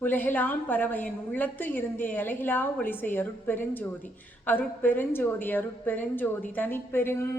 உலகெலாம் பறவையின் உள்ளத்து இருந்தே அலகிலா ஒளிசை அருட்பெருஞ்சோதி. அருட்பெருஞ்சோதி அருட்பெருஞ்சோதி தனிப்பெருங்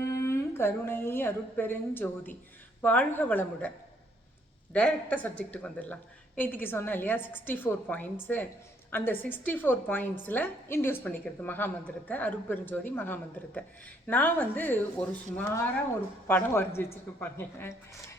கருணை அருட்பெருஞ்சோதி. வாழ்க வளமுடன் டைரக்டாக சப்ஜெக்ட்டுக்கு வந்துடலாம். நேற்றுக்கு சொன்னேன் இல்லையா சிக்ஸ்டி ஃபோர் பாயிண்ட்ஸு அந்த சிக்ஸ்டி ஃபோர் பாயிண்ட்ஸில் இன்டியூஸ் பண்ணிக்கிறது மகாமந்திரத்தை அருட்பெருஞ்சோதி மகாமந்திரத்தை. நான் வந்து ஒரு சுமாராக ஒரு படம் வரைஞ்சி வச்சுருக்கேன் பாருங்க.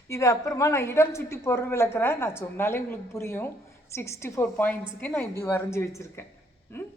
இது அப்புறமா நான் இடம் சுட்டி பொருள் விளக்குறேன். நான் சொன்னாலே உங்களுக்கு புரியும். சிக்ஸ்டி ஃபோர் பாயிண்ட்ஸுக்கு நான் இப்படி வரைஞ்சி வச்சுருக்கேன். ம்?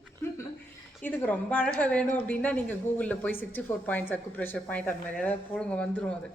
இதுக்கு ரொம்ப அழகாக வேணும் அப்படின்னா நீங்கள் கூகுளில் போய் sixty four points acupressure point அந்த மாதிரி ஏதாவது போடுங்க வந்துடும் அது.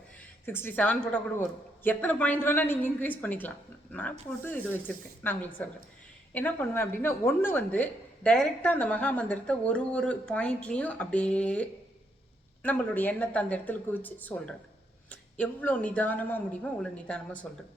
சிக்ஸ்டி செவன் போட்டால் கூட வரும். எத்தனை பாயிண்ட் வேணால் நீங்கள் இன்க்ரீஸ் பண்ணிக்கலாம். நான் போட்டு இது வச்சுருக்கேன். நான் உங்களுக்கு சொல்கிறேன் என்ன பண்ணுவேன் அப்படின்னா ஒன்று வந்து டைரெக்டாக அந்த மகாமந்திரத்தை ஒரு ஒரு பாயிண்ட்லேயும் அப்படியே நம்மளுடைய எண்ணத்தை அந்த இடத்துல குவிச்சு சொல்கிறது எவ்வளோ நிதானமாக முடியுமோ அவ்வளோ நிதானமாக சொல்கிறது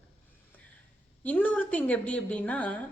இன்னொரு திங் எப்படி எப்படின்னா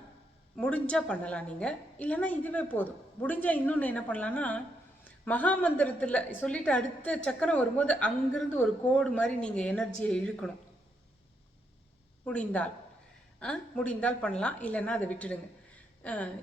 முடிஞ்சால் பண்ணலாம் நீங்கள் இல்லைன்னா இதுவே போதும். முடிஞ்சால் இன்னொன்று என்ன பண்ணலான்னா மகாமந்திரத்தில் சொல்லிட்டு அடுத்த சக்கரம் வரும்போது அங்கிருந்து ஒரு கோடு மாதிரி நீங்கள் எனர்ஜியை இழுக்கணும். முடிந்தால். ஆ, முடிந்தால் பண்ணலாம். இல்லைன்னா அதை விட்டுடுங்க.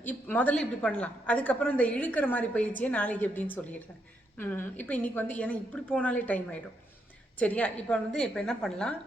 இப் முதல்ல இப்படி பண்ணலாம். அதுக்கப்புறம் இந்த இழுக்கிற மாதிரி பயிற்சியை நாளைக்கு எப்படின்னு சொல்லிடுறேன். இப்போ இன்னைக்கு வந்து ஏன்னா இப்படி போனாலே டைம் ஆகிடும் சரியா? இப்போ வந்து இப்போ என்ன பண்ணலாம்?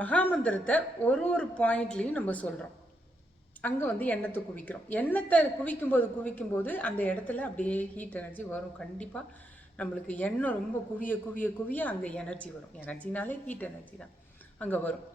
மகாமந்திரத்தை ஒரு ஒரு பாயிண்ட்லேயும் நம்ம சொல்கிறோம் அங்கே வந்து எண்ணத்தை குவிக்கிறோம். எண்ணத்தை குவிக்கும்போது குவிக்கும்போது அந்த இடத்துல அப்படியே ஹீட் எனர்ஜி வரும். கண்டிப்பாக நம்மளுக்கு எண்ணம் ரொம்ப குவிய குவிய குவிய அங்கே எனர்ஜி வரும். எனர்ஜினாலே ஹீட் எனர்ஜி தான். அங்கே வரும்.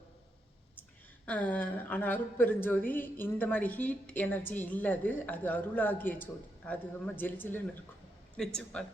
ஆனால் அருட்பெருஞ்சோதி இந்த மாதிரி ஹீட் எனர்ஜி இல்லை அது அது அருளாகிய ஜோதி. அது ரொம்ப ஜெலி ஜெலுன்னு இருக்கும். நிச்சயமாக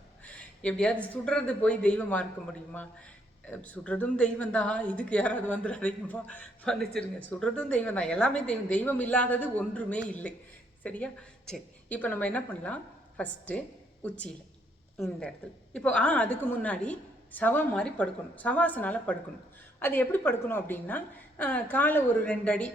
எப்படியாவது சுடுறது போய் தெய்வமாக இருக்க முடியுமா? சுடுறதும் தெய்வம் தான் இதுக்கு யாராவது வந்துடாதீங்கப்பா மன்னிச்சிருங்க சுடுறதும் தெய்வம் தான் எல்லாமே தெய்வம். தெய்வம் இல்லாதது ஒன்றுமே இல்லை. சரியா? சரி. இப்போ நம்ம என்ன பண்ணலாம்? ஃபஸ்ட்டு உச்சியில் இந்த இடத்துல. இப்போ ஆ அதுக்கு முன்னாடி சவா மாதிரி படுக்கணும். சவாசனால படுக்கணும். அது எப்படி படுக்கணும் அப்படின்னா காலை ஒரு ரெண்டு அடி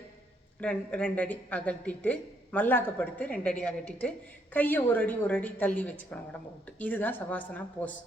ரெண் ரெண்டடி அடி அகட்டிட்டு மல்லாக்கப்படுத்து ரெண்டடி அகட்டிட்டு கையை ஒரு அடி ஒரு அடி தள்ளி வச்சுக்கணும் உடம்ப விட்டு. இதுதான் சவாசனா போஸ்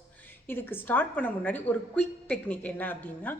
இதுக்கு ஸ்டார்ட் பண்ண முன்னாடி ஒரு குயிக் டெக்னிக் என்ன அப்படின்னா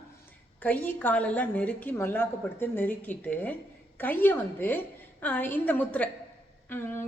கை காலெல்லாம் நெருக்கி மல்லாக்கப்படுத்து நெருக்கிட்டு கையை வந்து இந்த முத்திரை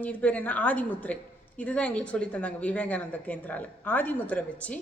இது பேர் என்ன? ஆதி முத்திரை. இதுதான் எங்களுக்கு சொல்லி தந்தாங்க விவேகானந்த கேந்திராவில் ஆதி முத்திரை வச்சு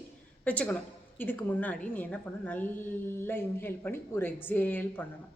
வச்சுக்கணும். இதுக்கு முன்னாடி நீ என்ன பண்ணணும்? நல்லா இன்ஹேல் பண்ணி ஒரு எக்ஸேல் பண்ணணும்.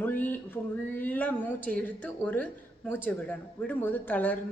முள் ஃபுல்லாக மூச்சை இழுத்து ஒரு மூச்சை விடணும். விடும்போது தளர்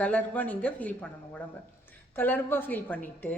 தளர்வாக நீங்கள் ஃபீல் பண்ணணும் உடம்ப. தளர்வாக ஃபீல் பண்ணிவிட்டு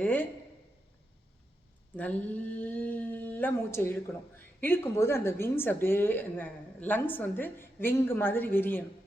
நல்லா மூச்சை இழுக்கணும். இழுக்கும்போது அந்த விங்ஸ் அப்படியே அந்த லங்ஸ் வந்து விங்கு மாதிரி விரியணும்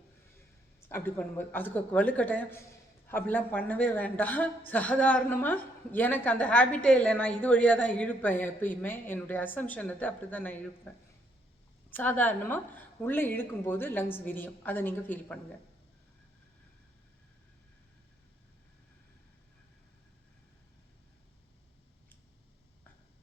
அப்படி பண்ணும்போது அதுக்கு வலுக்கட்டாயம் அப்படிலாம் பண்ணவே வேண்டாம். சாதாரணமாக எனக்கு அந்த ஹேபிட்டே இல்லை. நான் இது வழியாக தான் இழுப்பேன் எப்பயுமே. என்னுடைய அசம்ஷனத்தை அப்படி தான் நான் இழுப்பேன். சாதாரணமாக உள்ளே இழுக்கும்போது லங்ஸ் விரியும். அதை நீங்கள் ஃபீல் பண்ணுங்கள்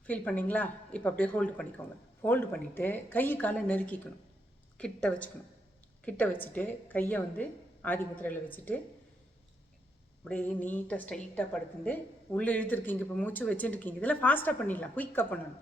ஃபீல் பண்ணீங்களா? இப்போ அப்படியே ஹோல்டு பண்ணிக்கோங்க. ஹோல்டு பண்ணிவிட்டு கை காலை நெருக்கிக்கணும். கிட்ட வச்சுக்கணும். கிட்ட வச்சுட்டு கையை வந்து ஆதி முத்திரையில் வச்சுட்டு அப்படியே நீட்டாக ஸ்ட்ரைட்டாக படுத்துட்டு உள்ளே இழுத்துருக்கீங்க. இப்போ மூச்சு வச்சுருக்கீங்க. இதெல்லாம் ஃபாஸ்ட்டாக பண்ணிடலாம். குயிக்காக பண்ணணும்.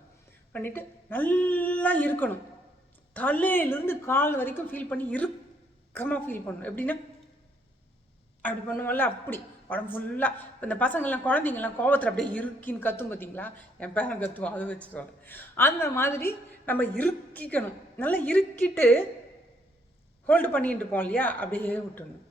பண்ணிவிட்டு நல்லா இருக்கணும். தலையிலேருந்து கால் வரைக்கும் ஃபீல் பண்ணி இறுக்கமாக ஃபீல் பண்ணணும். எப்படின்னா அப்படி பண்ணுவோம்ல அப்படி. உடம்பு ஃபுல்லாக இப்போ இந்த பசங்கள்லாம் குழந்தைங்கள்லாம் கோவத்தில் அப்படியே இறுக்கின்னு கத்தும் பார்த்தீங்களா என் பேரன் கத்துவோம் அதை வச்சு சொல்கிறேன் அந்த மாதிரி நம்ம இறுக்கிக்கணும். நல்லா இறுக்கிட்டு ஹோல்டு பண்ணிட்டு இருப்போம் இல்லையா? அப்படியே விட்டுடணும்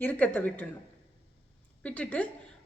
இறுக்கத்தை விட்டுடணும் விட்டுட்டு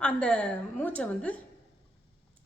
அந்த மூச்சை வந்து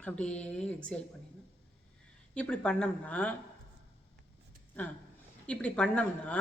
அப்படியே எக்ஸேல் பண்ணிடணும். இப்படி பண்ணோம்னா ஆ இப்படி பண்ணோம்னா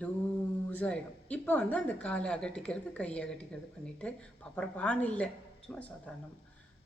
லூஸ் ஆகிடும் இப்போ வந்து அந்த காலை அகட்டிக்கிறது கையை அகட்டிக்கிறது பண்ணிவிட்டு பப்பரப்பான்னு இல்லை. சும்மா சாதாரணம்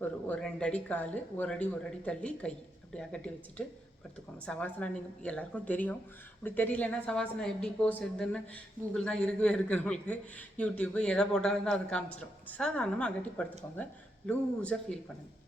ஒரு ஒரு ரெண்டு அடி கால் ஒரு அடி ஒரு அடி தள்ளி கை அப்படி அகட்டி வச்சுட்டு படுத்துக்கோங்க. சவாசனா நீங்கள் எல்லாருக்கும் தெரியும். அப்படி தெரியலன்னா சவாசனா எப்படி போஸ் இருந்துன்னு கூகுள் தான் இருக்கவே இருக்குது நம்மளுக்கு. யூடியூப்பு எதை போட்டாலும் தான் அது காமிச்சிடும் சாதாரணமாக அகட்டி படுத்துக்கோங்க. லூஸாக ஃபீல் பண்ணுங்கள்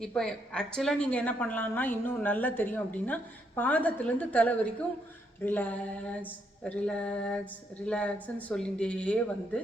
இப்போ ஆக்சுவலாக நீங்கள் என்ன பண்ணலாம்னா இன்னும் நல்லா தெரியும் அப்படின்னா பாதத்துலேருந்து தலை வரைக்கும் ரிலாக்ஸ் ரிலாக்ஸ் ரிலாக்ஸ்ன்னு சொல்லிகிட்டே வந்து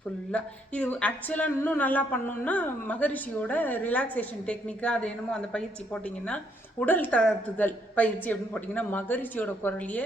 ஃபுல்லாக இது ஆக்சுவலாக இன்னும் நல்லா பண்ணோம்னா மகரிஷியோட ரிலாக்ஸேஷன் டெக்னிக்காக அது என்னமோ அந்த பயிற்சி போட்டிங்கன்னா உடல் தளர்த்துதல் பயிற்சி அப்படின்னு போட்டிங்கன்னா மகரிஷியோட குரலையே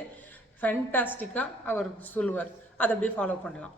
ஃபேண்டாஸ்டிக்காக அவர் சொல்லுவார். அதை அப்படியே ஃபாலோ பண்ணலாம்.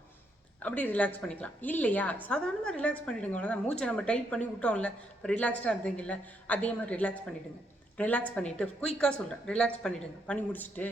அப்படியே ரிலாக்ஸ் பண்ணிக்கலாம். இல்லையா? சாதாரணமாக ரிலாக்ஸ் பண்ணிவிடுங்க அவ்வளோதான் மூச்சை நம்ம டைட் பண்ணி விட்டோம்ல இப்போ ரிலாக்ஸ்டாக இருந்தீங்கல்ல அதே மாதிரி ரிலாக்ஸ் பண்ணிவிடுங்க ரிலாக்ஸ் பண்ணிவிட்டு குயிக்காக சொல்கிறேன் ரிலாக்ஸ் பண்ணிவிடுங்க பண்ணி முடிச்சுட்டு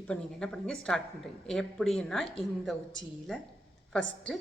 இப்போ நீங்கள் என்ன பண்ணீங்க? ஸ்டார்ட் பண்ணுறீங்க எப்படின்னா இந்த உச்சியில் ஃபஸ்ட்டு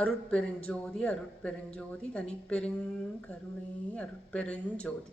அருட்பெருஞ்சோதி அருட்பெருஞ்சோதி தனிப்பெருங்கருணை அருட்பெருஞ்சோதி.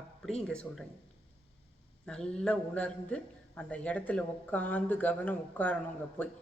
அப்படி இங்கே சொல்கிறீங்க நல்லா உணர்ந்து அந்த இடத்துல உட்காந்து கவனம் உட்காரணும் அங்கே போய்.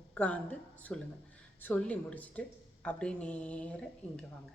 உட்காந்து சொல்லுங்கள் சொல்லி முடிச்சுட்டு அப்படியே நேராக இங்கே வாங்க.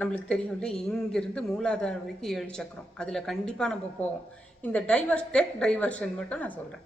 நம்மளுக்கு தெரியும்ல இங்கேருந்து மூலாதாரம் வரைக்கும் ஏழு சக்கரம். அதில் கண்டிப்பாக நம்ம போவோம். இந்த டைவர்ஸ் டெக் டைவர்ஷன் மட்டும் நான் சொல்கிறேன்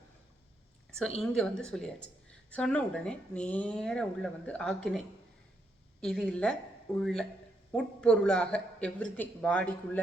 ஸோ இங்கே வந்து சொல்லியாச்சு. சொன்ன உடனே நேராக உள்ள வந்து ஆக்கினை. இது இல்லை உள்ள. உட்பொருளாக எவ்ரி திங் பாடிக்குள்ள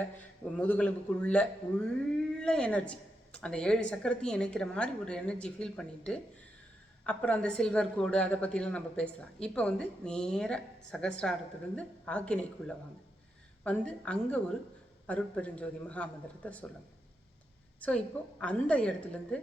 முதுகெலும்புக்குள்ள உள்ள எனர்ஜி அந்த ஏழு சக்கரத்தையும் இணைக்கிற மாதிரி ஒரு எனர்ஜி ஃபீல் பண்ணிட்டு அப்புறம் அந்த சில்வர் கோடு அதை பற்றிலாம் நம்ம பேசலாம். இப்போ வந்து நேராக சகசிராரத்துலேருந்து ஆக்கினைக்குள்ளே வாங்க. வந்து அங்கே ஒரு அருட்பெருஞ்சோதி மகாமந்திரத்தை சொல்லுங்கள் ஸோ இப்போது அந்த இடத்துலேருந்து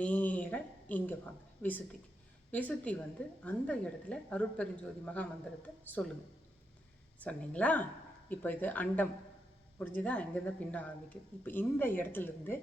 நேராக இங்கே வாங்க. விசுத்திக்கு. விசுத்தி வந்து அந்த இடத்துல அருட்பெருஞ்சோதி மகாமந்திரத்தை சொல்லுங்கள் சொன்னீங்களா? இப்போ இது அண்டம். புரிஞ்சுதா? இங்கேருந்து பின்ன ஆரம்பிக்குது. இப்போ இந்த இடத்துலேருந்து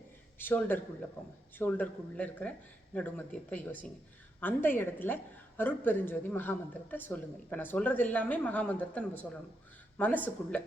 ஷோல்டருக்குள்ளே போங்க. ஷோல்டருக்குள்ளே இருக்கிற நடுமத்தியத்தை யோசிங்க. அந்த இடத்துல அருட்பெருஞ்சோதி மகாமந்திரத்தை சொல்லுங்கள் இப்போ நான் சொல்கிறது எல்லாமே மகாமந்திரத்தை நம்ம சொல்லணும். மனசுக்குள்ளே.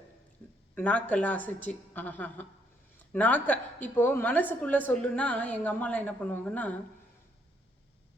நாக்கெல்லாம் அசைச்சு. ஆஹா நாக்க இப்போது மனசுக்குள்ளே சொல்லுன்னா எங்கள் அம்மாலாம் என்ன பண்ணுவாங்கன்னா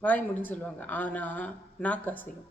வாய் முடின்னு சொல்லுவாங்க. ஆனால் நாக்கு அசையும்.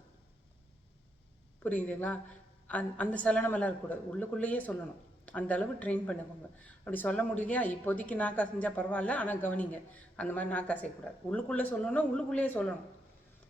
புரியுதுங்களா? அந் அந்த சலனமெல்லாம் இருக்கக்கூடாது. உள்ளுக்குள்ளேயே சொல்லணும். அந்த அளவு ட்ரெயின் பண்ணுவாங்க அப்படி சொல்ல முடியலையா? இப்போதைக்கு நாக்கா செஞ்சால் பரவாயில்ல ஆனால் கவனிங்க. அந்த மாதிரி நாக்கா செய்யக்கூடாது உள்ளுக்குள்ளே சொல்லணும் உள்ளுக்குள்ளேயே சொல்லணும்.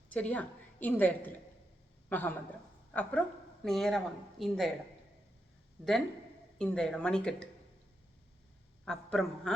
சரியா? இந்த இடத்துல. மகாமந்திரம். அப்புறம் நேராக வாங்க. இந்த இடம். தென் இந்த இடம். மணிக்கட்டு. அப்புறமா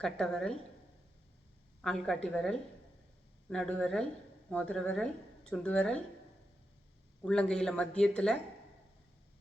கட்டை விரல் ஆள்காட்டி விரல் நடுவிரல் மோதிர விரல் சுண்டு விரல் உள்ளங்கையில் மத்தியத்தில்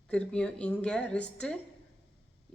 திருப்பியும் இங்கே ரிஸ்ட்டு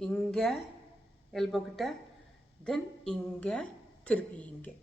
இங்கே எல்போக்கிட்ட தென் இங்கே திருப்பி இங்கே.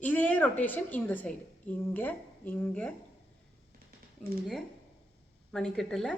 இதே ரொட்டேஷன் இந்த சைடு இங்கே இங்கே இங்கே மணிக்கட்டில்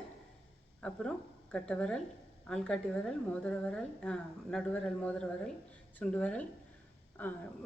அப்புறம் கட்டவரல் ஆள்காட்டி விரல் மோதிர விரல் ஆ, நடுவிரல் மோதிர விரல் சுண்டு விரல்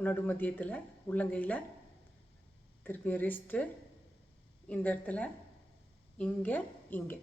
நடுமத்தியத்தில் நடு உள்ளங்கையில் திருப்பி ரிஸ்ட்டு இந்த இடத்துல இங்கே இங்கே.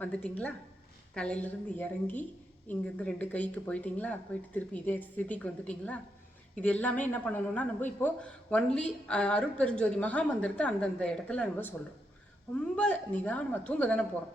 வந்துட்டிங்களா? தலையிலிருந்து இறங்கி இங்கேருந்து ரெண்டு கைக்கு போயிட்டிங்களா? போயிட்டு திருப்பி இதே ஸ்திதிக்கு வந்துட்டிங்களா? இது எல்லாமே என்ன பண்ணணும்னா நம்ம இப்போது ஒன்லி அருட்பெருஞ்சோதி மகாமந்திரத்தை அந்தந்த இடத்துல நம்ம சொல்கிறோம் ரொம்ப நிதானமாக தூங்க தானே போகிறோம்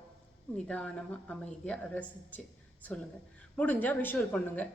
நிதானமாக அமைதியாக ரசித்து சொல்லுங்கள் முடிஞ்சால் விஷுவல் பண்ணுங்கள்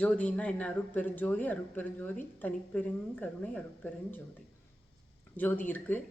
ஜோதின்னா என்ன? அருட்பெருஞ்சோதி அருட்பெருஞ்சோதி தனிப்பெருங்கருணை அருட்பெருஞ்சோதி. ஜோதி இருக்குது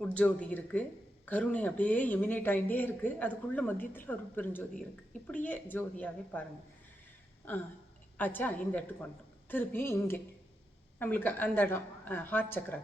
உட்ஜோதி இருக்குது கருணை அப்படியே எமினேட் ஆகிட்டே இருக்குது அதுக்குள்ள மத்தியத்தில் அருட்பெருஞ்சோதி இருக்குது இப்படியே ஜோதியாகவே பாருங்கள் ஆச்சா இந்த இடத்துக்கு வந்துட்டோம். திருப்பியும் இங்கே. நம்மளுக்கு அந்த இடம் ஹார்ட் சக்கரா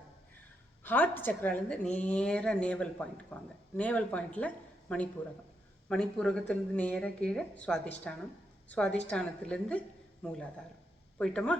ஹார்ட் சக்கராலேருந்து நேராக நேவல் பாயிண்ட்டுக்கு வாங்க. நேவல் பாயிண்டில் மணிப்பூரகம். மணிப்பூரகத்திலிருந்து நேராக கீழே சுவாதிஷ்டானம். சுவாதிஷ்டானத்துலேருந்து மூலாதாரம். போயிட்டோமா?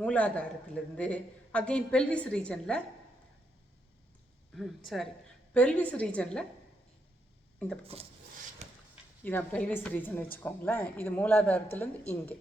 மூலாதாரத்திலேருந்து அகெயின் பெல்விஸ் ரீஜனில் ம் சரி பெல்விஸ் ரீஜனில் இந்த பக்கம். இதான் பெல்விஸ் ரீஜன் வச்சுக்கோங்களேன். இது மூலாதாரத்துலேருந்து இங்கே.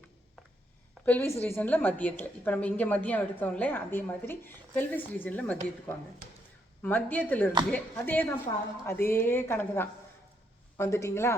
பெல்விஸ் ரீஜனில் மத்தியத்தில். இப்போ நம்ம இங்கே மதியம் எடுத்தோம்ல அதே மாதிரி பெல்விஸ் ரீஜனில் மத்தியத்துக்கு வாங்க. மத்தியத்திலிருந்து அதே தான்ப்பா அதே கணக்கு தான் வந்துட்டிங்களா?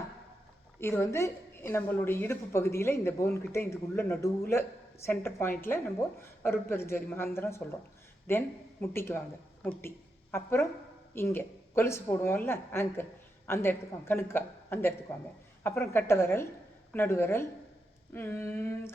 இது வந்து நம்மளுடைய இடுப்பு பகுதியில் இந்த போன் இதுக்குள்ளே நடுவில் சென்டர் பாயிண்டில் நம்ம அருட்பெருஞ்சோதி மகாந்திரம் சொல்கிறோம் தென் முட்டிக்கு வாங்க. முட்டி. அப்புறம் இங்கே. கொலுசு போடுவோம்ல ஆங்கர் அந்த இடத்துக்கு வாங்க. கணுக்கால் அந்த இடத்துக்கு வாங்க. அப்புறம் கட்டை விரல் நடுவரல்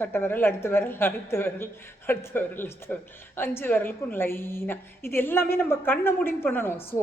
கட்டை விரல் அடுத்த விரல் அடுத்த விரல் அடுத்த விரல் அடுத்த விரல் அஞ்சு விரலுக்கும் லைனாக இது எல்லாமே நம்ம கண்ணை முடின்னு பண்ணணும் so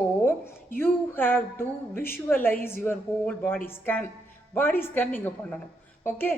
you have to visualise your whole body scan body scan நீங்கள் பண்ணணும். ஓகே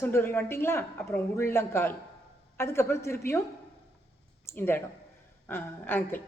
சுண்டு விரல் வந்துட்டிங்களா? அப்புறம் உள்ளங்கால். அதுக்கப்புறம் திருப்பியும் இந்த இடம். ஆங்கிள்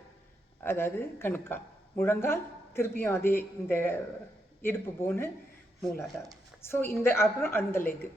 அதாவது கணுக்கால். முழங்கால். திருப்பியும் அதே இந்த இடுப்பு போனு மூலாதாரம். ஸோ இந்த அப்புறம் அந்த லெக்கு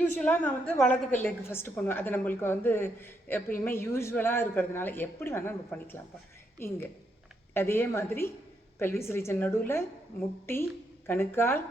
யூஸ்வலாக நான் வந்து வலதுகள் லெக் ஃபஸ்ட்டு பண்ணுவேன். அது நம்மளுக்கு வந்து எப்பயுமே யூஸ்வலாக இருக்கிறதுனால எப்படி வேணால் நம்ம பண்ணிக்கலாம்ப்பா. இங்கே. அதே மாதிரி பெல்விஸ் ரீஜன் நடுவில் முட்டி கணுக்கால்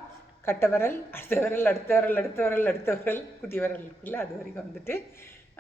கட்டை விரல் அடுத்த விரல் அடுத்த விரல் அடுத்த விரல் அடுத்த விரல் குட்டி விரல் இருக்குல்ல அது வரைக்கும் வந்துட்டு.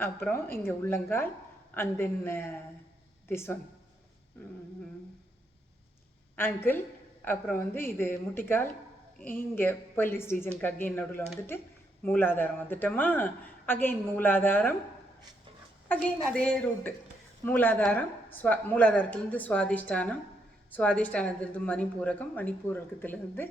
அப்புறம் இங்கே உள்ளங்கால் and then this one angle அப்புறம் வந்து இது முட்டிக்கால் இங்கே பெல்விஸ் ரீஜனுக்கு அகெயின் நடுவில் வந்துட்டு மூலாதாரம் வந்துட்டோமா? அகெயின் மூலாதாரம் அகெயின் அதே ரூட்டு மூலாதாரம் ஸ்வா மூலாதாரத்துலேருந்து சுவாதிஷ்டானம் சுவாதிஷ்டானத்திலிருந்து மணிப்பூரகம் மணிப்பூரகத்துலேருந்து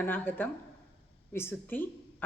அநாகதம் விசுத்தி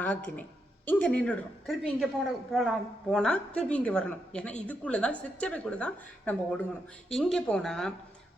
ஆக்கினை. இங்கே நின்றுடுறோம். திருப்பி இங்கே போன போகலாம் போனால் திருப்பி இங்கே வரணும். ஏன்னா இதுக்குள்ளே தான் சிற்றவை கூட தான் நம்ம ஒடுங்கணும். இங்கே போனால்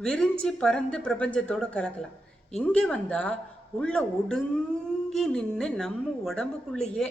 விரிஞ்சு பறந்து பிரபஞ்சத்தோடு கலக்கலாம். இங்கே வந்தால் உள்ள ஒடுங்கி நின்று நம்ம உடம்புக்குள்ளேயே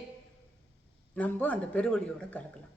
நம்ம அந்த பெருவழியோட கலக்கலாம்.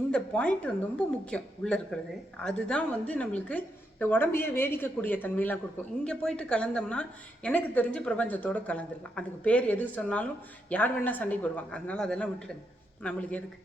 இந்த பாயிண்ட் ரொம்ப முக்கியம் உள்ளே இருக்கிறது. அதுதான் வந்து நம்மளுக்கு இந்த உடம்பையே வேதிக்கக்கூடிய தன்மையெல்லாம் கொடுக்கும். இங்கே போயிட்டு கலந்தோம்னா எனக்கு தெரிஞ்சு பிரபஞ்சத்தோடு கலந்துடலாம். அதுக்கு பேர் எது சொன்னாலும் யார் வேணால் சண்டை போடுவாங்க அதனால அதெல்லாம் விட்டுடுங்க. நம்மளுக்கு எதுக்கு?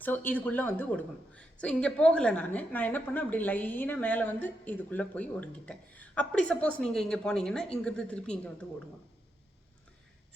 ஸோ இதுக்குள்ளே வந்து ஒடுங்கணும் ஸோ இங்கே போகலை நான். நான் என்ன பண்ணேன்? அப்படி லைனாக மேலே வந்து இதுக்குள்ளே போய் ஒடுங்கிட்டேன். அப்படி சப்போஸ் நீங்கள் இங்கே போனீங்கன்னா இங்கேருந்து திருப்பி இங்கே வந்து ஓடுங்கணும்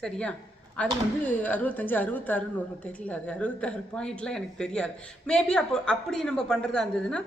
சரியா? அது வந்து அறுபத்தஞ்சு அறுபத்தாறுன்னு வரும் தெரியல. அது அறுபத்தாறு பாயிண்ட்லாம் எனக்கு தெரியாது. மேபி அப்போ அப்படி நம்ம பண்ணுறதா இருந்ததுன்னா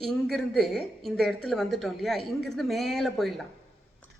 இங்கிருந்து இந்த இடத்துல வந்துட்டோம் இல்லையா? இங்கிருந்து மேலே போயிடலாம்.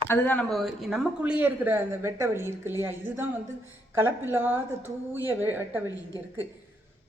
அதுதான் நம்ம நமக்குள்ளேயே இருக்கிற அந்த வெட்ட வெளி இருக்கு இல்லையா? இதுதான் வந்து கலப்பில்லாத தூய வெ வெட்ட வெளி இங்கே இருக்குது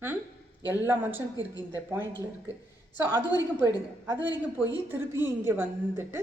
ம்? எல்லா மனுஷனுக்கும் இருக்குது இந்த பாயிண்டில் இருக்குது ஸோ அது வரைக்கும் போயிடுங்க. அது வரைக்கும் போய் திருப்பியும் இங்கே வந்துட்டு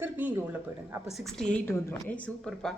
திருப்பியும் இங்கே உள்ளே போயிடுங்க. அப்போ சிக்ஸ்டி எயிட் வந்துடும் ஏய் சூப்பர்ப்பா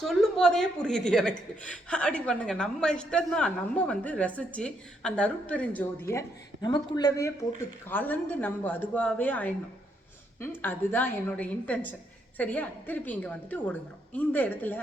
சொல்லும் போதே புரியுது எனக்கு. அப்படி பண்ணுங்க. நம்ம இஷ்டம்தான். நம்ம வந்து ரசித்து அந்த அருட்பெருஞ்சோதியை நமக்குள்ளவே போட்டு கலந்து நம்ம அதுவாகவே ஆயிடணும். ம், அதுதான் என்னோட இன்டென்ஷன் சரியா? திருப்பி இங்கே வந்துட்டு ஓடுகிறோம் இந்த இடத்துல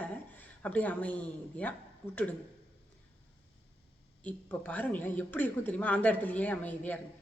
அப்படியே அமைதியாக விட்டுடுங்க. இப்போ பாருங்களேன் எப்படி இருக்கும் தெரியுமா? அந்த இடத்துலையே அமைதியாக இருக்கும்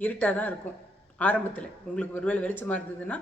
இருட்டாக தான் இருக்கும். ஆரம்பத்தில் உங்களுக்கு ஒருவேளை வெளிச்சமாக இருந்ததுன்னா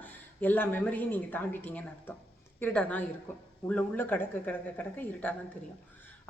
எல்லா மெமரியும் நீங்கள் தாண்டிட்டீங்கன்னு அர்த்தம். இருட்டாக தான் இருக்கும். உள்ளே உள்ளே கடக்க கடக்க கடக்க இருட்டாக தான் தெரியும்.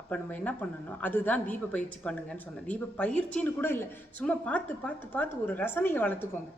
அப்போ நம்ம என்ன பண்ணணும்? அதுதான் தீப பயிற்சி பண்ணுங்கன்னு சொன்னேன். தீப பயிற்சின்னு கூட இல்லை. சும்மா பார்த்து பார்த்து பார்த்து ஒரு ரசனையை வளர்த்துக்கோங்க.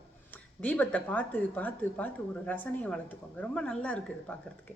தீபத்தை பார்த்து பார்த்து பார்த்து ஒரு ரசனையை வளர்த்துக்கோங்க. ரொம்ப நல்லா இருக்குது பார்க்குறதுக்கு.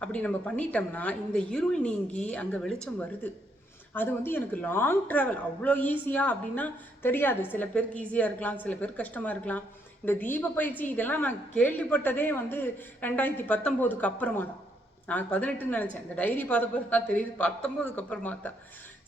அப்படி நம்ம பண்ணிட்டோம்னா இந்த இருள் நீங்கி அங்கே வெளிச்சம் வருது. அது வந்து எனக்கு லாங் ட்ராவல் அவ்வளோ ஈஸியாக அப்படின்னா தெரியாது. சில பேருக்கு ஈஸியாக இருக்கலாம் சில பேர் கஷ்டமாக இருக்கலாம். இந்த தீப பயிற்சி இதெல்லாம் நான் கேள்விப்பட்டதே வந்து ரெண்டாயிரத்தி பத்தொம்போதுக்கு அப்புறமா தான் நான் பதினெட்டுன்னு நினச்சேன். இந்த டைரி பார்த்த பிறகு தான் தெரியுது. பத்தொம்போதுக்கு அப்புறமா தான்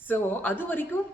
ஸோ அது வரைக்கும்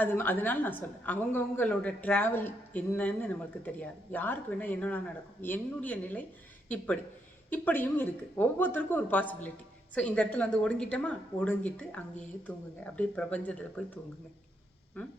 அது அதனால நான் சொல்கிறேன் அவங்கவுங்களோட ட்ராவல் என்னன்னு நமக்கு தெரியாது. யாருக்கு வேணால் என்னென்ன நடக்கும். என்னுடைய நிலை இப்படி. இப்படியும் இருக்குது ஒவ்வொருத்தருக்கும் ஒரு பாசிபிலிட்டி ஸோ இந்த இடத்துல வந்து ஒடுங்கிட்டோமா? ஒடுங்கிட்டு அங்கேயே தூங்குங்க. அப்படியே பிரபஞ்சத்தில் போய் தூங்குங்க. ம்?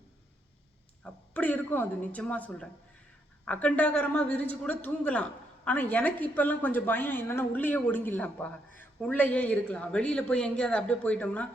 அப்படி இருக்கும் அது நிஜமாக சொல்கிறேன் அகண்டாகரமாக விரிஞ்சு கூட தூங்கலாம். ஆனால் எனக்கு இப்போல்லாம் கொஞ்சம் பயம் என்னென்னா உள்ளேயே ஒடுங்கிடலாம்ப்பா. உள்ளேயே இருக்கலாம். வெளியில் போய் எங்கேயாவது அப்படியே போயிட்டோம்னா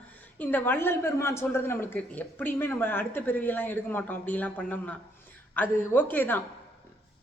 இந்த வள்ளல் பெருமான் சொல்கிறது நம்மளுக்கு எப்படியுமே நம்ம அடுத்த பிறவியெல்லாம் எடுக்க மாட்டோம். அப்படிலாம் பண்ணோம்னா அது ஓகே தான்.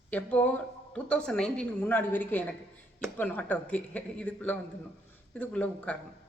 எப்போது டூ தௌசண்ட் நைன்டீனுக்கு முன்னாடி வரைக்கும் எனக்கு. இப்போ நாட் ஓகே இதுக்குள்ளே வந்துடணும். இதுக்குள்ளே உட்காரணும்.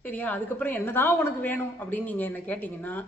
சரியா? அதுக்கப்புறம் என்னதான் உனக்கு வேணும் அப்படின்னு நீங்கள் என்ன கேட்டிங்கன்னா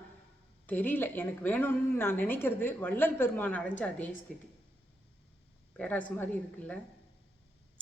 தெரியல. எனக்கு வேணும்னு நான் நினைக்கிறது வள்ளல் பெருமான் அடைஞ்ச அதே ஸ்திதி. பேராசு மாதிரி இருக்குல்ல?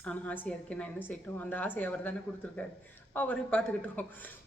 ஆனால் ஆசையாக இருக்கேன். நான் என்ன செய்யட்டும்? அந்த ஆசையை அவர் தானே கொடுத்துருக்காரு. அவரே பார்த்துக்கிட்டோம்.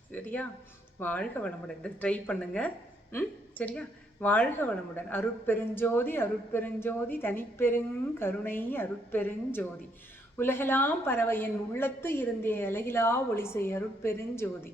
சரியா? வாழ்க வளமுடன். இதை ட்ரை பண்ணுங்க. ம்? சரியா? வாழ்க வளமுடன். அருட்பெருஞ்சோதி அருட்பெருஞ்சோதி தனிப்பெருங்கருணை அருட்பெருஞ்சோதி. உலகெல்லாம் பறவை என் உள்ளத்து இருந்தே அழகிலா ஒளிசை அருட்பெருஞ்சோதி